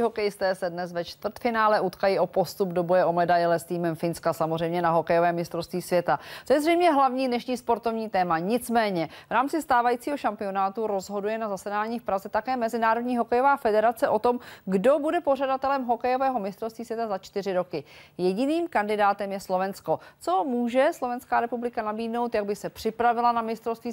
Hokejisté se dnes ve čtvrtfinále utkají o postup do boje o medaile s týmem Finska, samozřejmě na hokejové mistrovství světa. To je zřejmě hlavní dnešní sportovní téma. Nicméně v rámci stávajícího šampionátu rozhoduje na zasedání v Praze také Mezinárodní hokejová federace o tom, kdo bude pořadatelem hokejového mistrovství světa za čtyři roky. Jediným kandidátem je Slovensko. Co může Slovenská republika nabídnout, jak by se připravila na mistrovství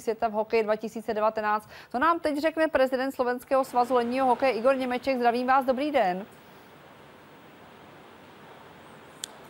světa v hokeji 2019? To nám teď řekne prezident Slovenského svazu ledního hokeje Igor Němeček. Zdravím vás, dobrý den.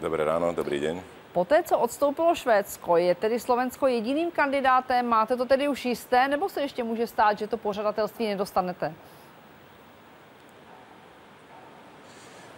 Dobré ráno, dobrý deň. Poté, co odstoupilo Švédsko, je tedy Slovensko jediným kandidátem? Máte to tedy už jisté, nebo se ještě může stát, že to pořadatelství nedostanete?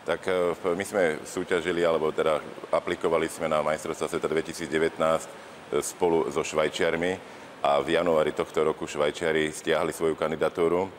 Tak eh, my sme súťažili, alebo teda aplikovali sme na majstrovstvá sveta 2019 eh, spolu so Švajčiarmi a v januári tohto roku Švajčiari stiahli svoju kandidatúru,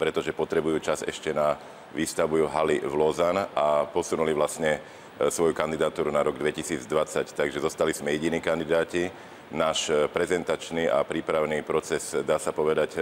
pretože potrebujú čas ešte na výstavbu haly v Lozan a posunuli vlastne e, svoju kandidatúru na rok 2020. Takže zostali sme jediní kandidáti. Náš e, prezentačný a prípravný proces, dá sa povedať, e,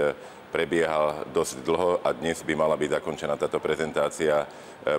prebiehal dosť dlho a dnes by mala byť zakončená táto prezentácia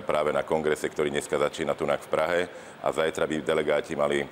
práve na kongrese, ktorý dneska začína tu v Prahe a zajtra by delegáti mali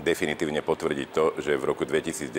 definitívne potvrdiť to, že v roku 2019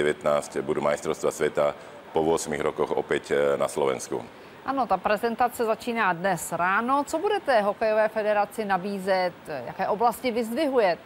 budú majstrovstva sveta po 8 rokoch opäť na Slovensku. Ano, ta prezentace začíná dnes ráno. Co budete hokejové federaci nabízet? Jaké oblasti vyzdvihuje?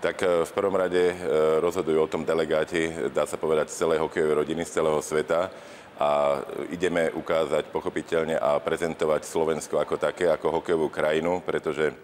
Tak eh, v prvom rade eh, rozhodujú o tom delegáti, dá sa povedať, z celej hokejovej rodiny, z celého sveta a ideme ukázať pochopiteľne a prezentovať Slovensko ako také, ako hokejovú krajinu, pretože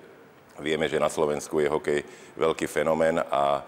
vieme, že na Slovensku je hokej veľký fenomén a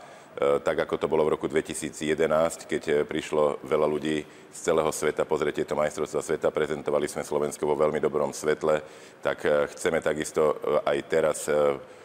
tak ako to bolo v roku 2011, keď e, prišlo veľa ľudí z celého sveta. Pozrieť tieto majstrovstvá sveta, prezentovali sme Slovensko vo veľmi dobrom svetle, tak e, chceme takisto aj teraz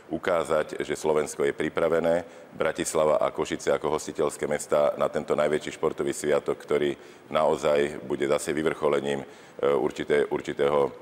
ukázať, že Slovensko je pripravené, Bratislava a Košice ako hostiteľské mesta na tento najväčší športový sviatok, ktorý naozaj bude zase vyvrcholením určité, určitého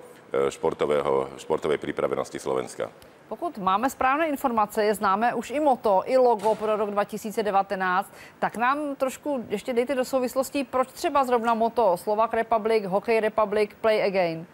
športového, športovej pripravenosti Slovenska. Pokud máme správné informace, je známe už i moto, i logo pro rok 2019, tak nám trošku ještě dejte do souvislostí, proč třeba zrovna moto Slovak Republic, Hockey Republic, Play Again?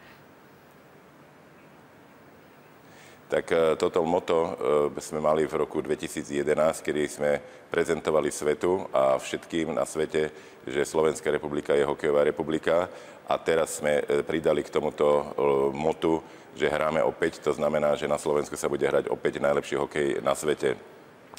Tak e, toto moto e, sme mali v roku 2011, kedy sme prezentovali svetu a všetkým na svete, že Slovenská republika je hokejová republika a teraz sme e, pridali k tomuto motu že hráme opäť, to znamená, že na Slovensku sa bude hrať opäť najlepší hokej na svete.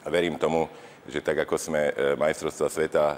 Verím tomu, že tak ako sme e, majstrovstva sveta e,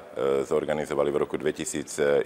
zorganizovali v roku 2011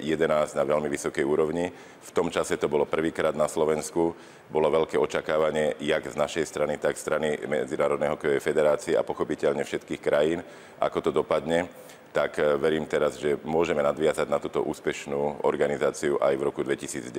na veľmi vysokej úrovni, v tom čase to bolo prvýkrát na Slovensku, bolo veľké očakávanie jak z našej strany, tak strany Medzinárodnej hokejovej federácie a pochopiteľne všetkých krajín, ako to dopadne tak e, verím teraz, že môžeme nadviazať na túto úspešnú organizáciu aj v roku 2019.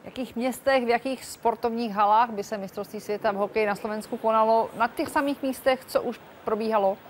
V jakých městech, v jakých sportovních halách by se mistrovství světa v hokeji na Slovensku konalo? Na těch samých místech, co už probíhalo? E,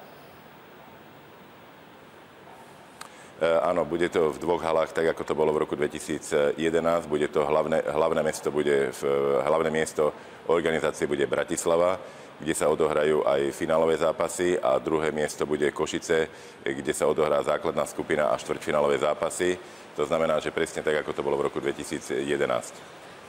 áno, bude to v dvoch halách, tak ako to bolo v roku 2011. Bude to hlavné, hlavné mesto, bude v, hlavné miesto organizácie bude Bratislava kde sa odohrajú aj finálové zápasy a druhé miesto bude Košice, kde sa odohrá základná skupina a štvrťfinálové zápasy. To znamená, že presne tak, ako to bolo v roku 2011.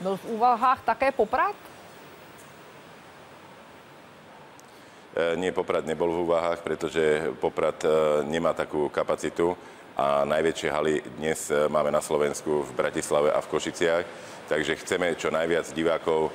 Byl v úvahách také Poprad? E, nie, Poprad nebol v úvahách, pretože Poprad nemá takú kapacitu a najväčšie haly dnes e, máme na Slovensku v Bratislave a v Košiciach, takže chceme čo najviac divákov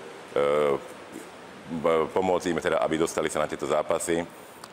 pomôcť im teda, aby dostali sa na tieto zápasy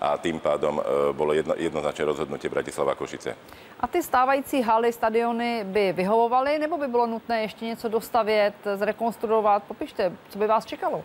a tým pádom e, bolo jedno, jednoznačné rozhodnutie Bratislava Košice. A ty stávající haly, stadiony by vyhovovaly, nebo by bylo nutné ještě něco dostavět, zrekonstruovat? Popište, co by vás čekalo?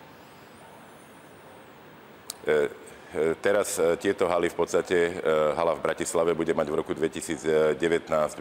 E, e Teraz e, tieto haly v podstate, hala v Bratislave bude mať v roku 2019,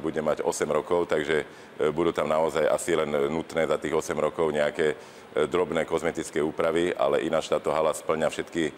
bude mať 8 rokov, takže budú tam naozaj asi len nutné za tých 8 rokov nejaké E, drobné kozmetické úpravy, ale ináč táto hala splňa všetky e,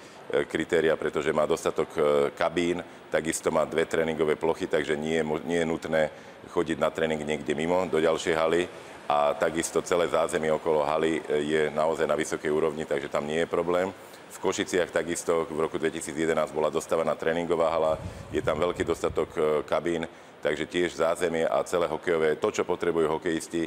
kritéria, pretože má dostatok e, kabín, takisto má dve tréningové plochy, takže nie je, nie je nutné chodiť na tréning niekde mimo do ďalšej haly a takisto celé zázemie okolo haly je naozaj na vysokej úrovni, takže tam nie je problém. V Košiciach takisto v roku 2011 bola dostávaná tréningová hala, je tam veľký dostatok kabín, takže tiež zázemie a celé hokejové, to, čo potrebujú hokejisti,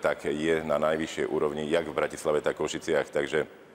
tak je na najvyššej úrovni, jak v Bratislave, tak v Košiciach. Takže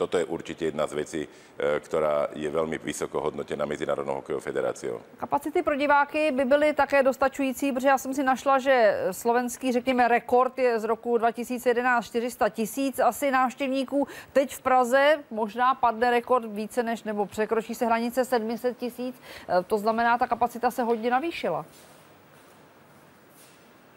toto je určitě jedna z věcí, eh, která je velmi vysoko hodnotená Mezinárodnou hokejovou federáciou. Kapacity pro diváky by byly také dostačující, protože já jsem si našla, že slovenský, řekněme, rekord je z roku 2011 400 tisíc asi návštěvníků. Teď v Praze možná padne rekord více než, nebo překročí se hranice 700 tisíc. Eh, to znamená, ta kapacita se hodně navýšila.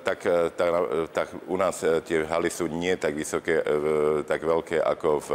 Tak, eh, tak, eh, tak u nás tie haly sú nie tak vysoké, tak veľké ako v,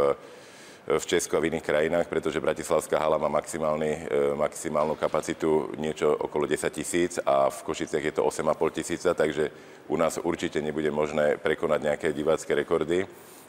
v Česku a v iných krajinách, pretože Bratislavská hala má maximálnu kapacitu niečo okolo 10 tisíc a v Košiciach je to 8,5 tisíca, takže u nás určite nebude možné prekonať nejaké divácké rekordy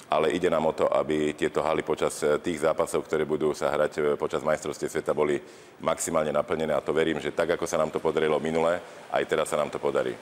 ale ide nám o to, aby tieto haly počas tých zápasov, ktoré budú sa hrať počas majstrovstiev sveta, boli maximálne naplnené a to verím, že tak, ako sa nám to podarilo minule, aj teraz sa nám to podarí.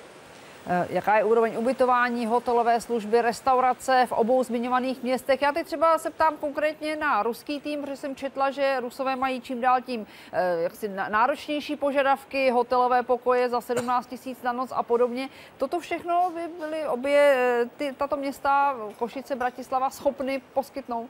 Eh, jaká je úroveň ubytování, hotelové služby, restaurace v obou zmiňovaných městech. Já teď třeba se ptám konkrétně na ruský tým, protože jsem četla, že Rusové mají čím dál tím eh, jaksi náročnější požadavky, hotelové pokoje za 17 tisíc na noc a podobně. Toto všechno by byly obě eh, ty, tato města, Košice, Bratislava, schopny poskytnout?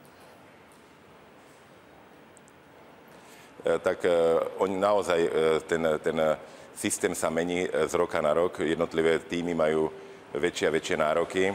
Tak oni naozaj ten, ten systém sa mení e, z roka na rok, jednotlivé týmy majú väčšie a väčšie nároky. E,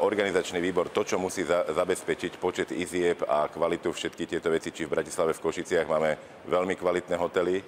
organizačný výbor to, čo musí za, zabezpečiť počet izieb a kvalitu všetky tieto veci, či v Bratislave, v Košiciach máme veľmi kvalitné hotely,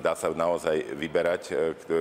dá sa naozaj vyberať,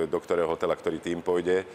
do ktorého hotela ktorý tým pôjde.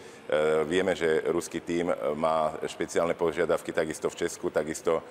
Vieme, že ruský tým má špeciálne požiadavky takisto v Česku, takisto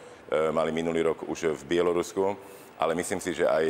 mali minulý rok už v Bielorusku ale myslím si, že aj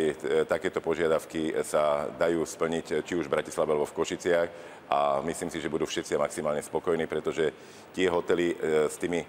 takéto požiadavky sa dajú splniť či už v Bratislave alebo v Košiciach a myslím si, že budú všetci maximálne spokojní, pretože tie hotely s tými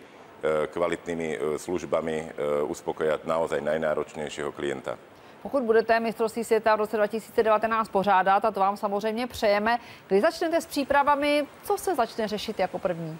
kvalitnými službami uspokoja naozaj najnáročnějšího klienta. Pokud budete mistrovství světa v roce 2019 pořádat, a to vám samozřejmě přejeme, kdy začnete s přípravami, co se začne řešit jako první?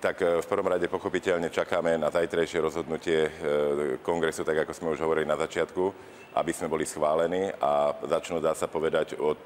Tak e, v prvom rade pochopiteľne čakáme na zajtrajšie rozhodnutie e, kongresu, tak ako sme už hovorili na začiatku, aby sme boli schválení a začnú, dá sa povedať, od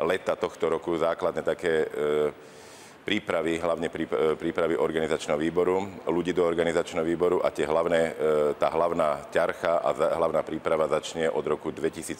leta tohto roku základné také prípravy, hlavne e, prípravy organizačného výboru, ľudí do organizačného výboru a tie hlavné, e, tá hlavná ťarcha a hlavná príprava začne od roku 2017,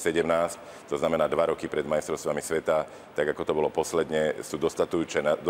to znamená dva roky pred majstrovstvami sveta, tak ako to bolo posledne, sú dostatujúce na,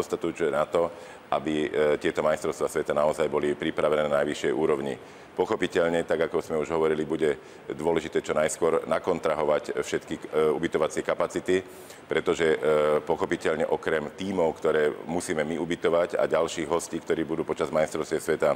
na to, aby e, tieto majstrovstvá sveta naozaj boli pripravené na najvyššej úrovni. Pochopiteľne, tak ako sme už hovorili, bude dôležité čo najskôr nakontrahovať všetky ubytovacie kapacity, pretože pochopiteľne okrem tímov, ktoré musí musíme my ubytovať a ďalších hostí, ktorí budú počas majstrovstiev sveta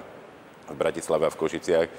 v Bratislave a v Košiciach, e,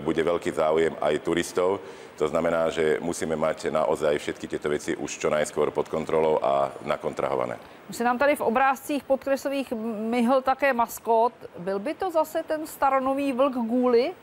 bude veľký záujem aj turistov. To znamená, že musíme mať naozaj všetky tieto veci už čo najskôr pod kontrolou a nakontrahované. Se nám tady v obrázcích podkresových myhl také maskot. Byl by to zase ten staronový vlk Gúly?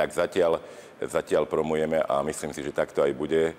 tak zatiaľ zatiaľ promujeme a myslím si, že takto aj bude e,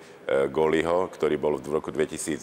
Goliho, ktorý bol v roku 2011,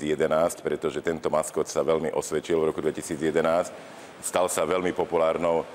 pretože tento maskot sa veľmi osvedčil v roku 2011. Stal sa veľmi populárnou e,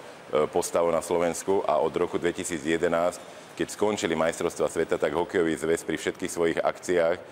postavou na Slovensku a od roku 2011, keď skončili majstrovstva sveta, tak hokejový zväz pri všetkých svojich akciách, e,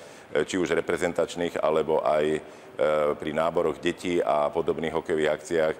či už reprezentačných, alebo aj pri náboroch detí a podobných hokejových akciách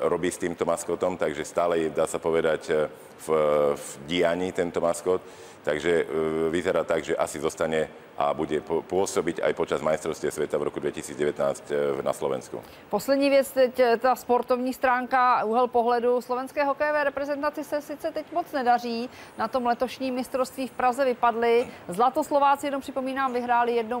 robí s týmto maskotom, takže stále je, dá sa povedať, v, v dianí tento maskot. Takže e, vyzerá tak, že asi zostane a bude pôsobiť aj počas majstrovstiev sveta v roku 2019 e, na Slovensku. Poslední věc, teď e, ta sportovní stránka, úhel pohledu slovenské hokejové reprezentaci se sice teď moc nedaří. Na tom letošním mistrovství v Praze vypadly. Zlatoslováci, jenom připomínám, vyhráli jednou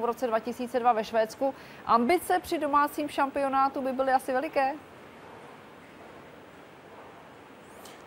v roce 2002 ve Švédsku. Ambice při domácím šampionátu by byly asi veliké?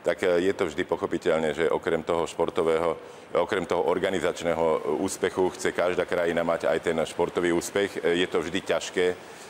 Tak e, je to vždy pochopiteľne, že okrem toho športového, okrem toho organizačného úspechu chce každá krajina mať aj ten športový úspech. E, je to vždy ťažké,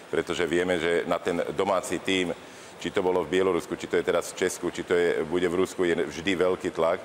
pretože vieme, že na ten domáci tým, či to bolo v Bielorusku, či to je teraz v Česku, či to je, bude v Rusku, je vždy veľký tlak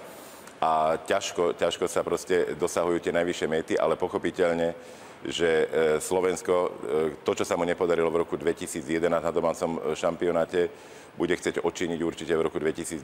a ťažko, ťažko sa proste dosahujú tie najvyššie mety, ale pochopiteľne že Slovensko, to, čo sa mu nepodarilo v roku 2011 na domácom šampionáte, bude chcieť očiniť určite v roku 2019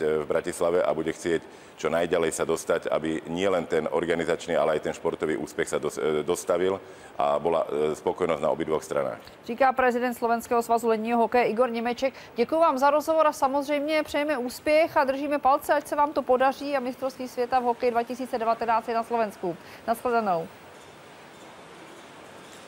v Bratislave a bude chcieť čo najďalej sa dostať, aby nielen ten organizačný, ale aj ten športový úspech sa dostavil a bola spokojnosť na obidvoch stranách. Říká prezident Slovenského svazu ledního hokeje Igor Němeček. Děkuji vám za rozhovor a samozřejmě přejeme úspěch a držíme palce, ať se vám to podaří a mistrovství světa v hokeji 2019 je na Slovensku. Naschledanou.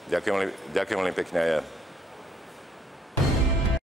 Ďakujem, ďakujem veľmi pekne aj ja.